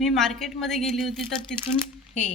मी मार्केटमध्ये गेली होती तर तिथून हे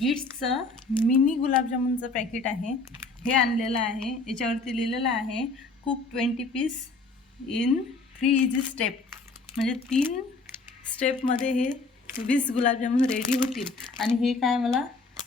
गिट्सचं मिनी गुलाबजामुनचं पॅकेट आहे. हे आणलेलं आहे. याच्यावरती लिहिलेलं आहे cook twenty piece in three easy step म्हणजे तीन स्टेपमध्ये हे वीस गुलाबजामुन रेडी होतील. आणि हे काय मला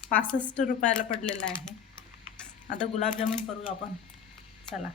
पासष्ट रुपयाला पडलेलं आहे. आता गुलाबजामुन करू आपण. चला.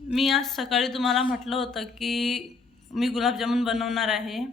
मी आज सकाळी तुम्हाला म्हटलं होतं की मी गुलाबजामुन बनवणार आहे.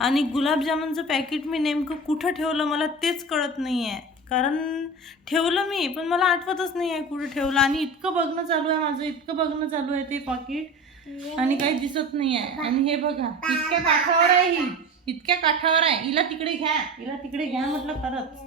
आणि गुलाबजामुनचं पॅकेट मी नेमकं कुठं ठेवलं मला तेच कळत नाही आहे कारण ठेवलं मी पण मला आठवतच नाही आहे कुठं ठेवलं. आणि इतकं बघणं चालू आहे माझं इतकं बघणं चालू आहे ते पॉकेट आणि काही दिसत नाही आहे आणि हे बघा इतक्या काठावर आहे ही. इतक्या काठावर आहे. हिला तिकडे घ्या. हिला तिकडे घ्या म्हटलं खरंच.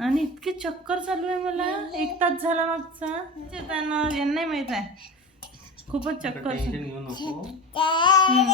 आणि इतकी चक्कर चालू आहे मला. एक तास झाला मागचा. म्हणजे त्यांना यांनाही माहीत आहे. खूपच चक्कर टेन्शन चालू. घेऊ नको. हम्म.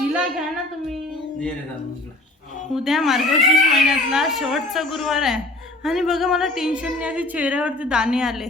हिला घ्या ना तुम्ही. ये रे चालू इकडं. उद्या मार्गशीर्ष महिन्यातला शेवटचा गुरुवार आहे. आणि बघा मला टेन्शन नाही आली चेहऱ्यावरती दाणे आले.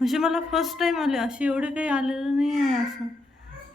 म्हणजे मला फर्स्ट टाइम आले. असे एवढे काही आलेलं नाही आहे असं.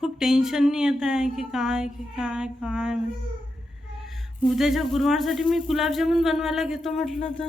खूप टेन्शन नाही येत आहे की काय की काय काय. उद्याच्या गुरुवारसाठी मी गुलाबजामुन बनवायला घेतो म्हटलं तर.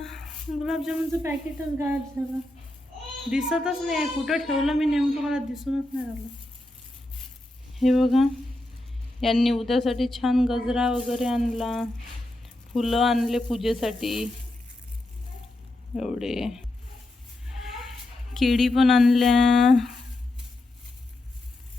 गुलाबजामुनचं पॅकेटच गायब झालं. दिसतच नाही. आहे कुठं ठेवलं मी नेमकं मला दिसूनच नाही राहिलं. हे बघा. यांनी उद्यासाठी छान गजरा वगैरे आणला. फुलं आणले पूजेसाठी. एवढे. केळी पण आणल्या.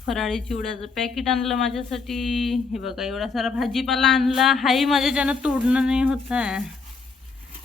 फराळी चिवड्याचं पॅकेट आणलं माझ्यासाठी. हे बघा एवढा सारा भाजीपाला आणला. हाही माझ्याच्यानं तोडणं नाही होत आहे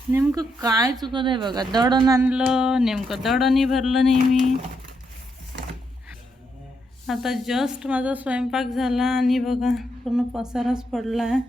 नेमकं काय चुकत आहे बघा? दळण आणलं नेमकं दळणही भरलं नाही मी आता जस्ट माझा स्वयंपाक झाला आणि बघा पूर्ण पसाराच पडला आहे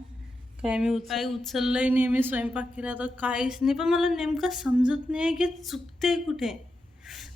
काय मी उच- काही उचललंही नाही मी स्वयंपाक केला तर काहीच नाही. पण मला नेमकं समजत नाही की चुकते कुठे.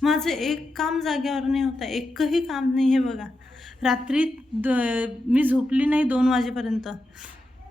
माझं एक काम जाग्यावर नाही होतं एकही काम नाही हे बघा. रात्री द मी झोपली नाही दोन वाजेपर्यंत.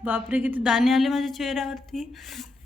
बापरे किती दाणे आले माझ्या चेहऱ्यावरती.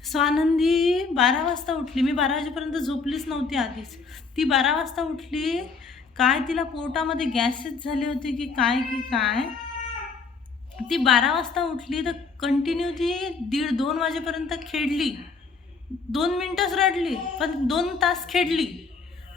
स्वानंदी बारा वाजता उठली. मी बारा वाजेपर्यंत झोपलीच नव्हती आधीच. ती बारा वाजता उठली. काय तिला पोटामध्ये गॅसेस झाले होते की काय की काय? ती बारा वाजता उठली तर कंटिन्यू ती दीड दोन वाजेपर्यंत खेळली दोन मिनटंच रडली पण दोन तास खेळली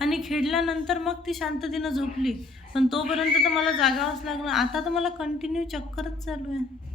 आणि खेळल्यानंतर मग ती शांततेनं झोपली. पण तोपर्यंत तर मला जागावंच लागलं. आता तर मला कंटिन्यू चक्करच चालू आहे.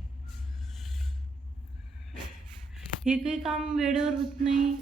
एकही काम वेळेवर होत नाही.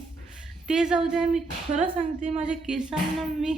ते जाऊ द्या मी खरं सांगते माझ्या केसांना मी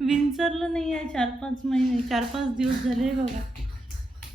विंचरलं नाही आहे चार पाच महिने चार पाच दिवस झाले बघा.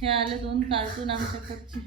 हे आले दोन कार्टून आमच्याकडचे.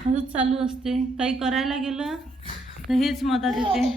असंच चालू असते. काही करायला गेलं तर हेच मदत येते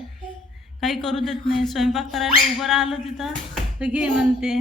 काही करू देत नाही. स्वयंपाक करायला उभं राहिलं तिथं तर घे म्हणते.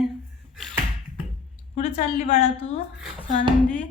कुठे चालली बाळा तू आनंदी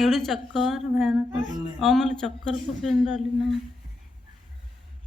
एवढी चक्कर भयानक. अहो मला चक्कर खूप येऊन राहिली ना.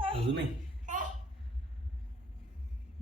अजूनही?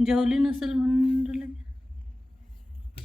जेवली नसेल म्हणून राहिले.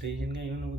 टेन्शन काय घेऊ नको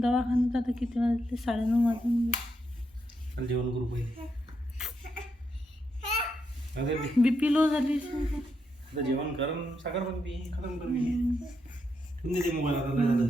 दवाखान्यात आता किती वाजले? साडेनऊ वाजून जेवण करू पहिले. बीपी लो झाली. जेवण कर न साखर पण पी खतम कर पी ते मोबाईल आता झालं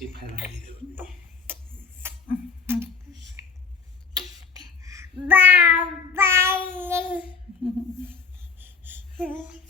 ते फायदा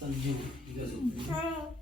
चल उद्या झोप.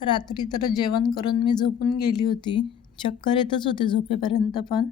रात्री तर जेवण करून मी झोपून गेली होती. चक्कर येतच होते झोपेपर्यंत पण.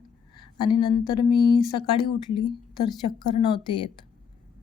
आणि नंतर मी सकाळी उठली तर चक्कर नव्हते येत.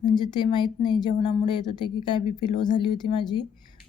म्हणजे ते माहीत नाही जेवणामुळे येत होते की काय बी पी लो झाली होती माझी.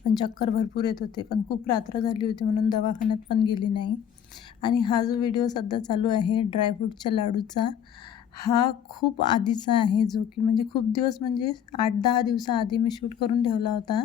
पण चक्कर भरपूर येत होते. पण खूप रात्र झाली होती म्हणून दवाखान्यात पण गेली नाही. आणि हा जो व्हिडिओ सध्या चालू आहे ड्रायफ्रूटच्या लाडूचा हा खूप आधीचा आहे जो की म्हणजे खूप दिवस म्हणजे आठ दहा दिवसाआधी मी शूट करून ठेवला होता.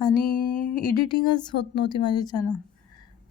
आणि एडिटिंगच होत नव्हती माझ्याच्यानं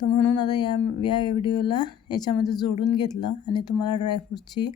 तर म्हणून आता या या व्हिडिओला याच्यामध्ये जोडून घेतलं. आणि तुम्हाला ड्रायफ्रूटची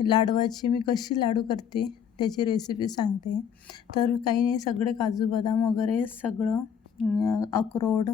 लाडवाची मी कशी लाडू करते त्याची रेसिपी सांगते. तर काही नाही सगळे काजू बदाम वगैरे सगळं अक्रोड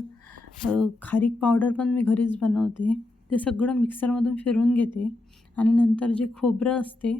खारीक पावडर पण मी घरीच बनवते. ते सगळं मिक्सरमधून फिरून घेते. आणि नंतर जे खोबरं असते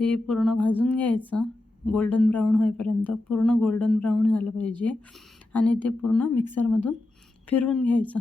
ते पूर्ण भाजून घ्यायचं. गोल्डन ब्राऊन होईपर्यंत पूर्ण गोल्डन ब्राऊन झालं पाहिजे. आणि ते पूर्ण मिक्सरमधून फिरवून घ्यायचं.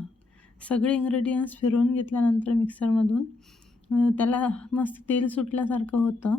सगळे इन्ग्रेडियंट्स फिरवून घेतल्यानंतर मिक्सरमधून त्याला मस्त तेल सुटल्यासारखं होतं.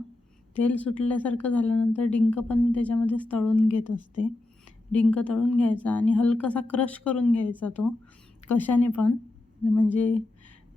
तेल सुटल्यासारखं झाल्यानंतर डिंक पण मी त्याच्यामध्येच तळून घेत असते. डिंक तळून घ्यायचा आणि हलकासा क्रश करून घ्यायचा तो कशाने पण. म्हणजे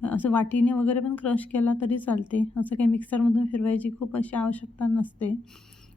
असं वाटीने वगैरे पण क्रश केला तरी चालते. असं काही मिक्सरमधून फिरवायची खूप अशी आवश्यकता नसते.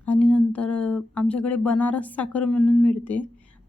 आणि नंतर आमच्याकडे बनारस साखर म्हणून मिळते.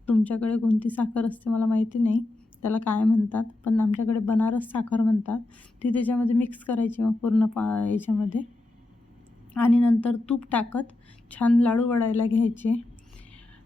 तुमच्याकडे कोणती साखर असते मला माहिती नाही. त्याला काय म्हणतात? पण आमच्याकडे बनारस साखर म्हणतात. ती त्याच्यामध्ये मिक्स करायची मग पूर्ण पा याच्यामध्ये. आणि नंतर तूप टाकत छान लाडू वडायला घ्यायचे.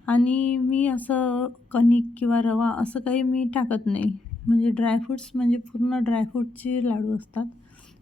आणि मी असं कणिक किंवा रवा असं काही मी टाकत नाही. म्हणजे ड्रायफ्रूट्स म्हणजे पूर्ण ड्रायफ्रूटचे लाडू असतात.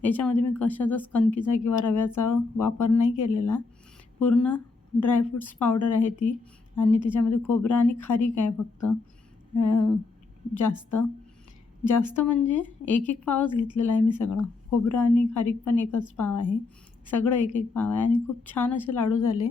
याच्यामध्ये मी कशाचाच कणकीचा किंवा रव्याचा वापर नाही केलेला. पूर्ण ड्रायफ्रूट्स पावडर आहे ती. आणि त्याच्यामध्ये खोबरं आणि खारीक आहे फक्त. जास्त. जास्त म्हणजे एक एक पावच घेतलेला आहे मी सगळं. खोबरं आणि खारीक पण एकच पाव आहे. सगळं एक एक पाव आहे. आणि खूप छान असे लाडू झाले.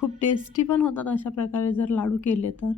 खूप टेस्टी पण होतात अशा प्रकारे जर लाडू केले तर.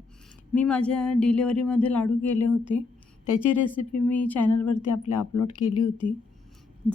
मी माझ्या डिलेवरीमध्ये लाडू केले होते. त्याची रेसिपी मी चॅनलवरती आपल्या अपलोड केली होती.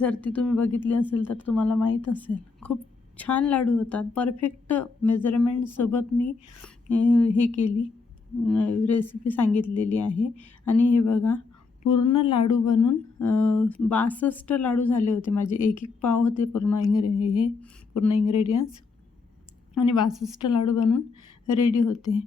जर ती तुम्ही बघितली असेल तर तुम्हाला माहीत असेल. खूप छान लाडू होतात. परफेक्ट मेजरमेंटसोबत मी हे केली रेसिपी सांगितलेली आहे. आणि हे बघा पूर्ण लाडू बनून बासष्ट लाडू झाले होते. माझे एक एक पाव होते पूर्ण इंग्रे हे पूर्ण इंग्रेडियन्स आणि बासष्ट लाडू बनून रेडी होते.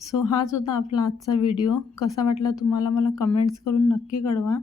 सो हाच होता आपला आजचा व्हिडिओ कसा वाटला तुम्हाला मला कमेंट्स करून नक्की कळवा.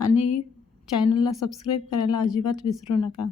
आणि चॅनलला सबस्क्राईब करायला अजिबात विसरू नका.